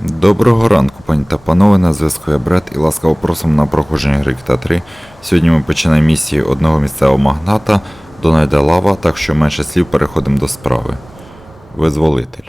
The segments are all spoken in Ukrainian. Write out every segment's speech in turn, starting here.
Доброго ранку, пані та панове, на зв'язку я Бред і ласкаво просимо на проходження гри GTA 3. Сьогодні ми починаємо місії одного місцевого магната Дональда Лава, так що менше слів переходимо до справи. Визволитель.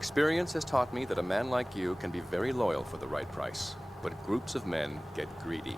Experience has taught me that a man like you can be very loyal for the right price, but groups of men get greedy.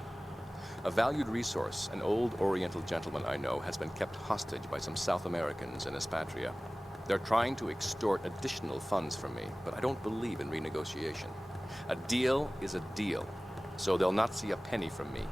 A valued resource, an old Oriental gentleman I know, has been kept hostage by some South Americans in Espatria. They're trying to extort additional funds from me, but I don't believe in renegotiation. A deal is a deal, so they'll not see a penny from me.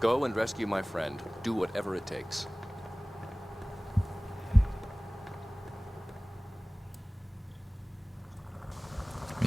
Go and rescue my friend. Do whatever it takes.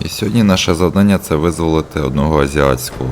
І сьогодні наше завдання це визволити одного азіатського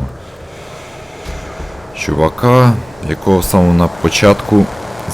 Чувака, якого самому на початку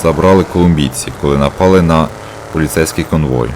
забрали колумбійці, коли напали на поліцейський конвой.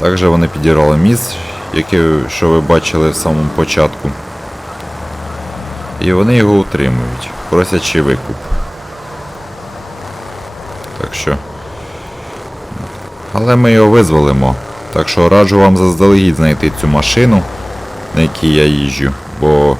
Також вони підірвали міст, який, що ви бачили в самому початку. І вони його утримують, просячи викуп. Так що. Але ми його визволимо. Так що раджу вам заздалегідь знайти цю машину, на якій я їжджу, бо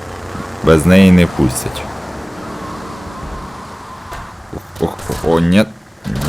без неї не пустять. Ох, о, ні.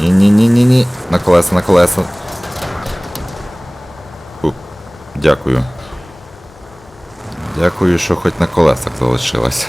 Ні-ні-ні-ні-ні. На колеса, на колеса. Фу, Дякую. Дякую, що хоч на колесах залишилась.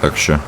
Так що.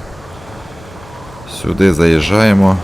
Сюди заїжджаємо.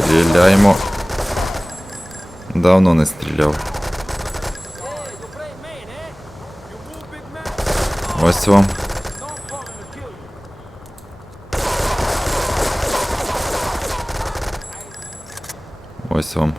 Стріляємо. Давно не стріляв. Ось вам. Ось вам.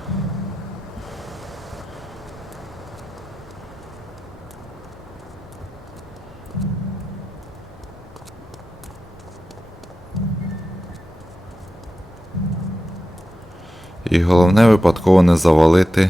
І головне випадково не завалити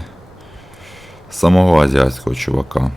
самого азіатського чувака.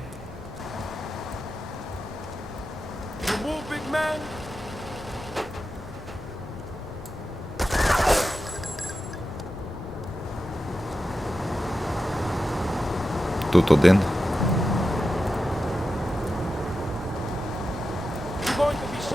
Тут один.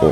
О,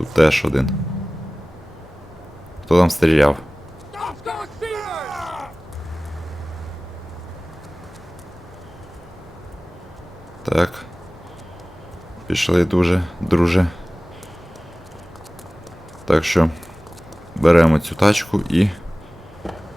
тут теж один. Хто там стріляв? Так. Пішли дуже, друже. Так що беремо цю тачку і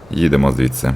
їдемо звідси.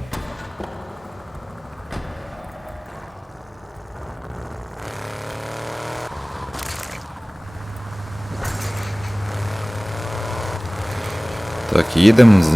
Так, їдемо з...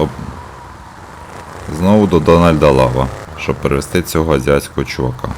об... знову до Дональда Лава, щоб перевести цього азіатського чувака.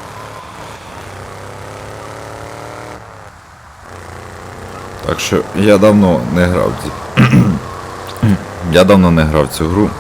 Так що я давно не грав ці. я давно не грав цю гру.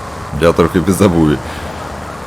Я трохи підзабув,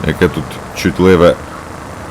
яке тут чутливе.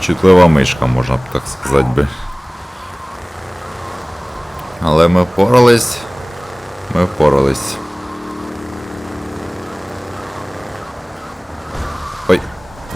Чутлива мишка, можна б так сказати би. Але ми впорались. Ми впорались.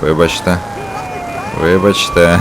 Вибачте. Вибачте.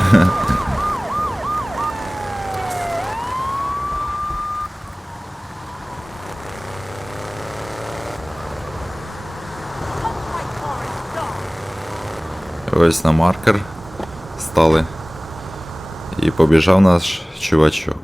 Ось на маркер стали. І побіжав наш чувачок.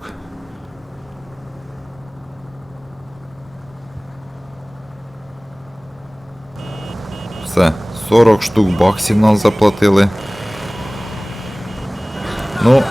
Все, 40 штук баксів нам заплатили. Ну,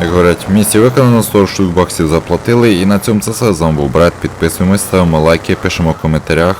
як говорять, місії виконано 40 штук баксів заплатили. І на цьому це все. З вами був Бред. Підписуємось, ставимо лайки, пишемо в коментарях.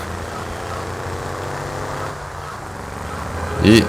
І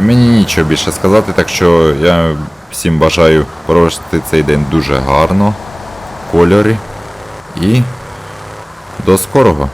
мені нічого більше сказати, так що я всім бажаю провести цей день дуже гарно, в кольорі. І до скорого!